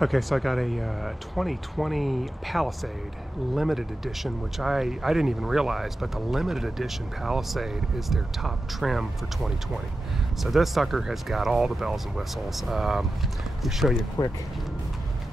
Okay, so I got a uh, 2020 Palisade limited edition, which I, I didn't even realize, but the limited edition Palisade is their top trim for 2020. So this sucker has got all the bells and whistles. Um, let me show you a quick,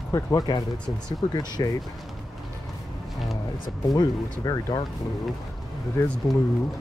quick look at it. It's in super good shape. Uh, it's a blue, it's a very dark blue. It is blue,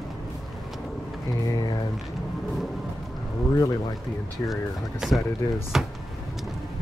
and I really like the interior. Like I said, it is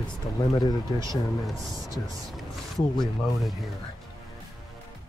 it's the limited edition. It's just fully loaded here.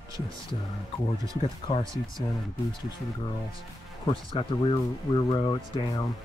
Just uh, gorgeous. We got the car seats in and the boosters for the girls. Of course, it's got the rear rear row. It's down.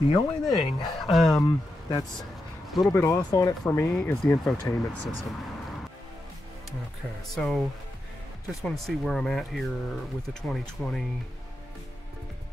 The only thing um, that's a little bit off on it for me is the infotainment system. Okay, so just want to see where I'm at here with the 2020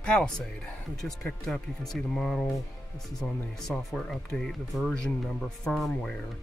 Palisade. We just picked up, you can see the model this is on the software update, the version number firmware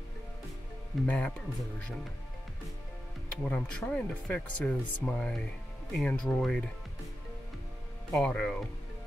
map version. What I'm trying to fix is my Android Auto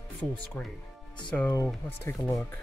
full screen. So let's take a look.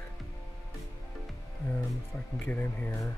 Um, if I can get in here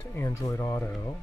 to Android Auto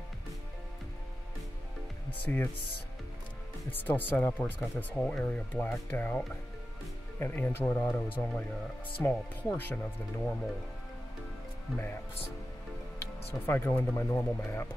and see it's it's still set up where it's got this whole area blacked out and Android Auto is only a, small portion of the normal maps. So if I go into my normal map,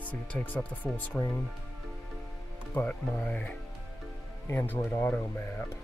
see it takes up the full screen, but my Android Auto map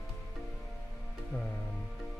um,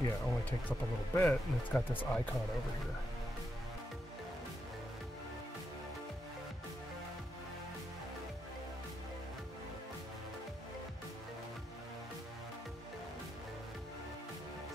yeah, only takes up a little bit, and it's got this icon over here.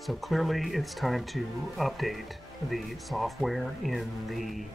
So clearly it's time to update the software in the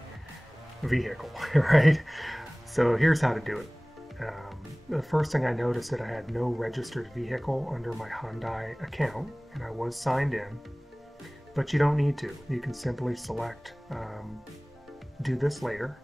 vehicle, right? So here's how to do it. Um, the first thing I noticed that I had no registered vehicle under my Hyundai account, and I was signed in, but you don't need to. You can simply select um, do this later,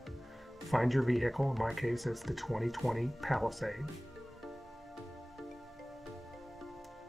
find your vehicle, in my case it's the 2020 Palisade,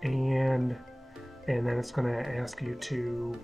and and then it's going to ask you to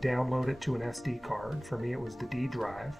download it to an SD card. For me, it was the D drive.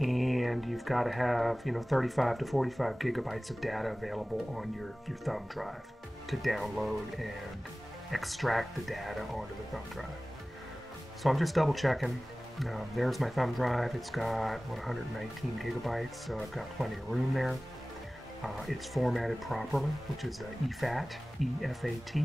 And you've got to have, you know, 35 to 45 gigabytes of data available on your, your thumb drive to download and extract the data onto the thumb drive. So I'm just double checking. Um, there's my thumb drive. It's got, 119 gigabytes, so I've got plenty of room there. Uh, it's formatted properly, which is a EFAT, E-F-A-T.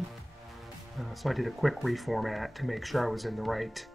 Uh, so I did a quick reformat to make sure I was in the right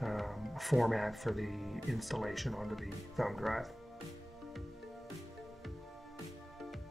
um, format for the installation onto the thumb drive.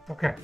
Okay,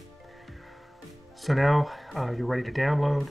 so now uh, you're ready to download.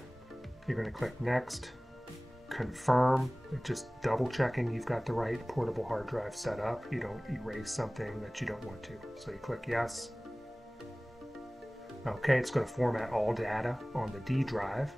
You're going to click Next, Confirm, just double checking you've got the right portable hard drive set up. You don't erase something that you don't want to. So you click Yes. Okay, it's going to format all data on the D drive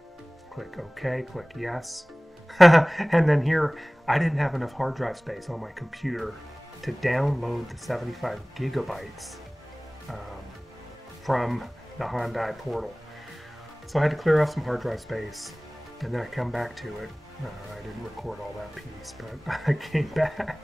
click OK, click yes. and then here, I didn't have enough hard drive space on my computer to download the 75 gigabytes um, from the Hyundai portal. So I had to clear off some hard drive space, and then I come back to it. Uh, I didn't record all that piece, but I came back,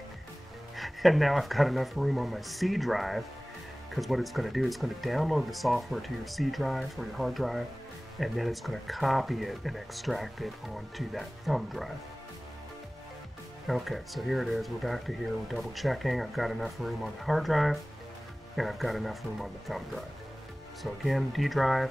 and now I've got enough room on my C drive, because what it's going to do is going to download the software to your C drive or your hard drive, and then it's going to copy it and extract it onto that thumb drive. Okay, so here it is. We're back to here. We're double checking. I've got enough room on the hard drive, and I've got enough room on the thumb drive. So again, D drive,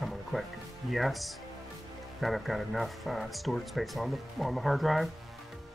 I'm going to click yes. That I've got enough uh, storage space on the on the hard drive,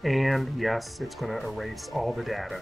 and yes, it's going to erase all the data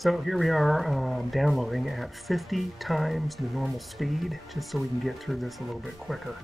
so here we are um, downloading at 50 times the normal speed, just so we can get through this a little bit quicker.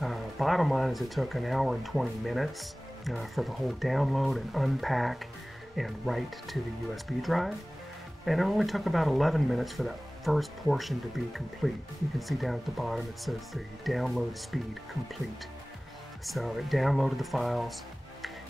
Uh, bottom line is it took an hour and 20 minutes uh, for the whole download and unpack and write to the USB drive. And it only took about 11 minutes for that first portion to be complete. You can see down at the bottom it says the download speed complete. So it downloaded the files,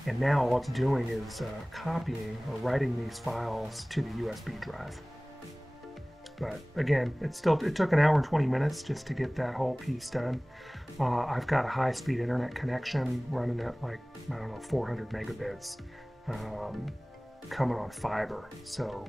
and now all it's doing is uh, copying or writing these files to the USB drive. But again, it still it took an hour and 20 minutes just to get that whole piece done. Uh, I've got a high-speed internet connection running at like I don't know 400 megabits, um, coming on fiber. So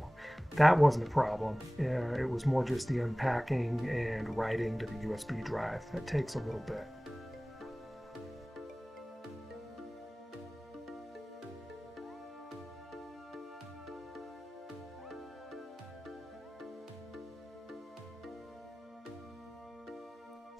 that wasn't a problem. Uh, it was more just the unpacking and writing to the USB drive. That takes a little bit.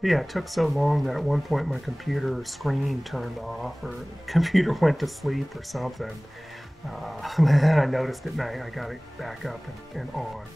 Yeah, it took so long that at one point my computer screen turned off or computer went to sleep or something. Uh, then I noticed it and I, I got it back up and, and on.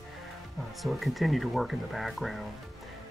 Uh, so it continued to work in the background.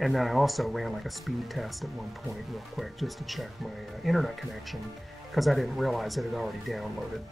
And then I also ran like a speed test at one point real quick just to check my uh, internet connection because I didn't realize it had already downloaded.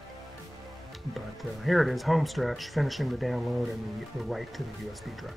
But uh, here it is, home stretch, finishing the download and the, the write to the USB drive.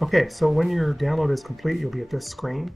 Okay, so when your download is complete, you'll be at this screen.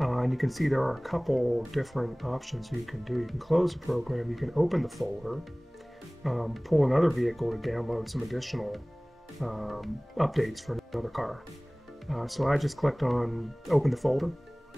Uh, and you can see there are a couple different options you can do. You can close the program, you can open the folder, um, pull another vehicle to download some additional um, updates for another car. Uh, so I just clicked on open the folder,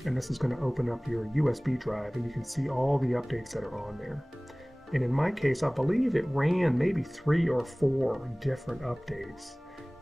and this is going to open up your USB drive, and you can see all the updates that are on there. And in my case, I believe it ran maybe three or four different updates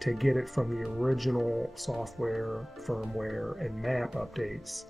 to get it from the original software, firmware, and map updates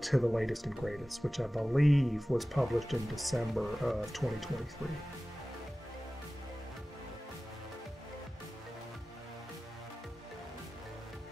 to the latest and greatest, which I believe was published in December of 2023.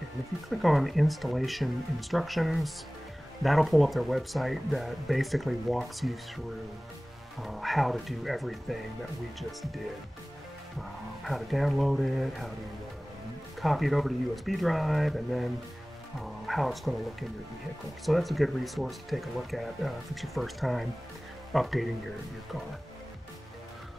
And if you click on installation instructions, that'll pull up their website that basically walks you through uh, how to do everything that we just did. Uh, how to download it, how to copy it over to USB drive, and then uh, how it's going to look in your vehicle. So that's a good resource to take a look at uh, if it's your first time updating your, your car.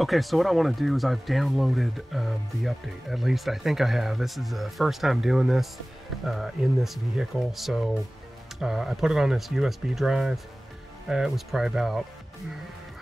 Okay, so what I want to do is I've downloaded um, the update. At least I think I have. This is the first time doing this uh, in this vehicle. So uh, I put it on this USB drive. Uh, it was probably about,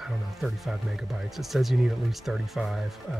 I don't know, 35 megabytes. It says you need at least 35 um,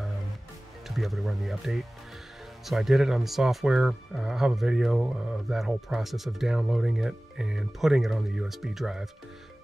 to be able to run the update. So I did it on the software. Uh, I have a video of that whole process of downloading it and putting it on the USB drive.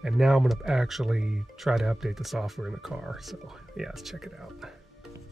And now I'm going to actually try to update the software in the car. So yeah, let's check it out.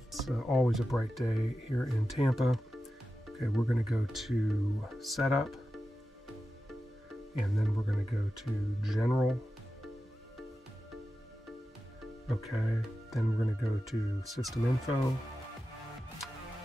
It's uh, always a bright day here in Tampa. Okay, we're going to go to Setup. And then we're going to go to General. Okay, then we're going to go to System Info.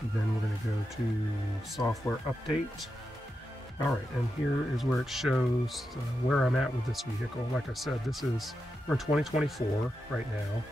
Then we're going to go to software update. All right, and here is where it shows uh, where I'm at with this vehicle. Like I said, this is, we're in 2024 right now.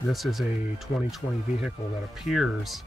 This is a 2020 vehicle that appears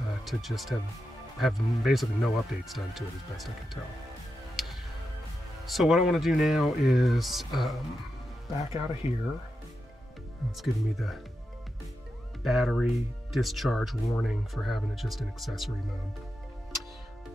uh, to just have, have basically no updates done to it as best I can tell. So what I want to do now is um, back out of here. It's giving me the battery discharge warning for having it just in accessory mode.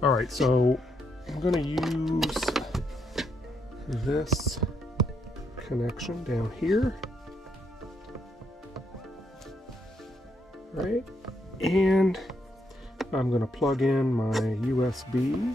All right, so I'm going to use this connection down here. Right, and I'm going to plug in my USB.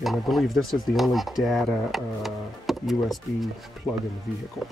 And I believe this is the only data uh, USB plug in the vehicle.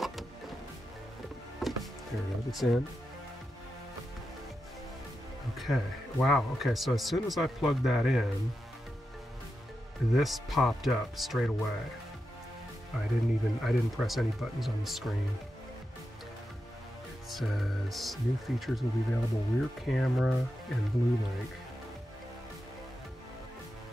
There we go, it's in. Okay, wow, okay, so as soon as I plugged that in, this popped up straight away. I didn't even, I didn't press any buttons on the screen. It says, new features will be available, rear camera and BlueLink.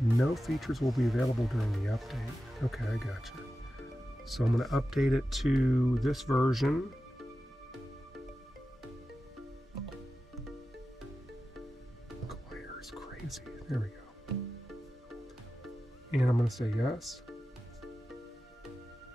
No features will be available during the update. Okay, I gotcha. So I'm going to update it to this version crazy. There we go. And I'm going to say yes.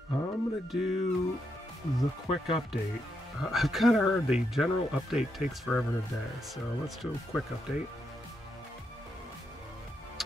I'm going to do the quick update. I've kind of heard the general update takes forever and a day, so let's do a quick update.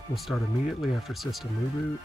We'll start immediately after system reboot.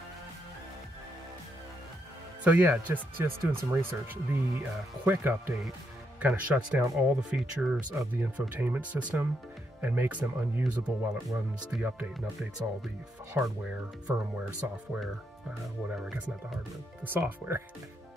So yeah, just just doing some research. The uh, quick update kind of shuts down all the features of the infotainment system and makes them unusable while it runs the update and updates all the hardware, firmware, software, uh, whatever. I guess not the hardware, the software.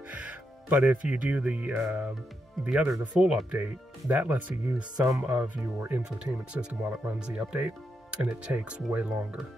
but if you do the uh, the other, the full update, that lets you use some of your infotainment system while it runs the update, and it takes way longer.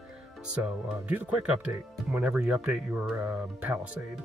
So uh, do the quick update whenever you update your um, Palisade.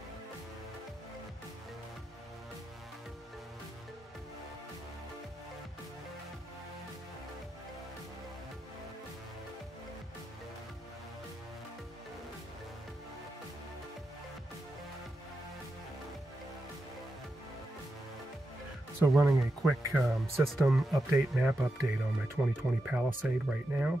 So running a quick um, system update, map update on my 2020 Palisade right now.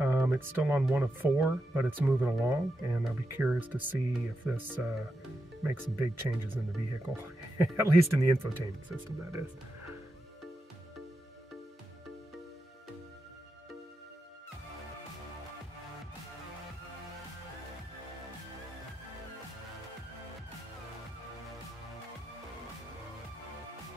Um, it's still on one of four, but it's moving along, and I'll be curious to see if this uh, makes some big changes in the vehicle, at least in the infotainment system, that is.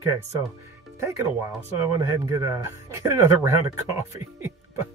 Okay, so taken a while, so I went ahead and get a get another round of coffee. but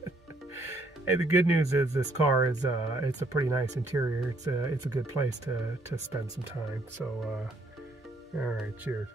hey, the good news is this car is uh, it's a pretty nice interior. It's a it's a good place to to spend some time. So, uh, all right, cheers.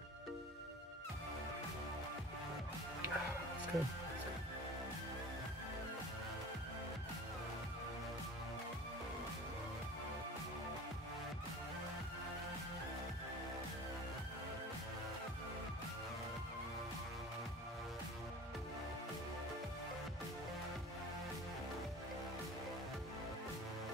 It's good.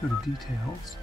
For the details.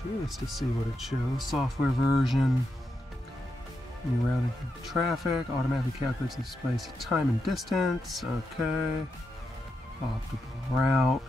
Curious to see what it shows. Software version. New routing traffic. Automatically calculates and displays time and distance. Okay. Optimal route.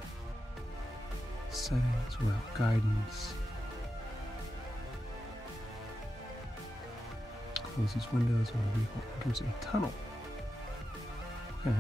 Settings. Route guidance. Closes windows when a vehicle enters a tunnel. Okay.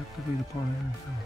Activate upon entering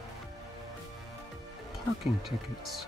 parking tickets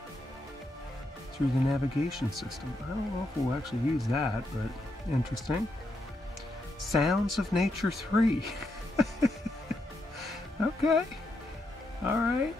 through the navigation system. I don't know if we'll actually use that, but interesting. Sounds of Nature 3. okay. All right.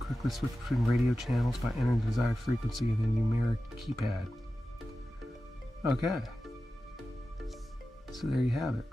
Quickly switch between radio channels by entering the desired frequency in the numeric keypad. Okay. So there you have it.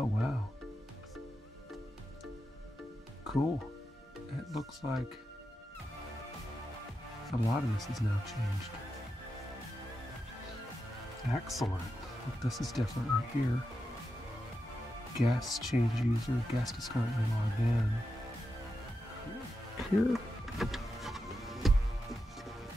Oh, wow. Cool. It looks like a lot of this is now changed. Excellent. This is different right here. Guest change user. Guest is currently logged in. Here.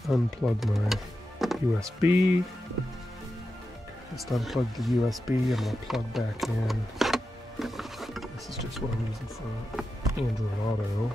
Unplug my USB. Just unplug the USB and I'll plug back in. This is just what I'm using for Android Auto.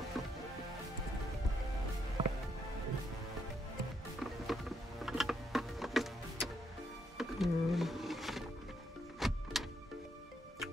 And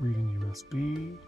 reading USB.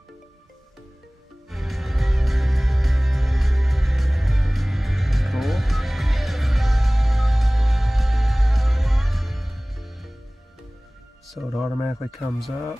so it automatically comes up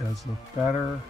does look better.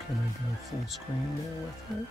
Can I go full screen there with it?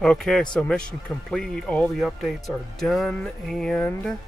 Okay, so mission complete. All the updates are done and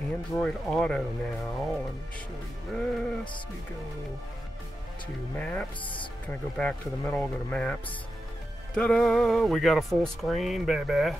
Android Auto now. Let me show you this. We go to Maps. Can I go back to the middle? Go to Maps. Ta-da! We got a full screen, baby.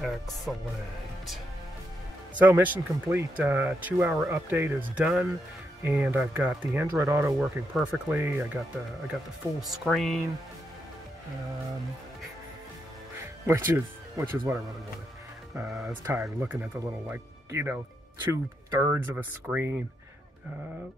Excellent. So mission complete. Uh, two-hour update is done, and I've got the Android Auto working perfectly. I got the I got the full screen, um, which is which is what I really wanted. Uh, I was tired of looking at the little like you know two thirds of a screen. Uh,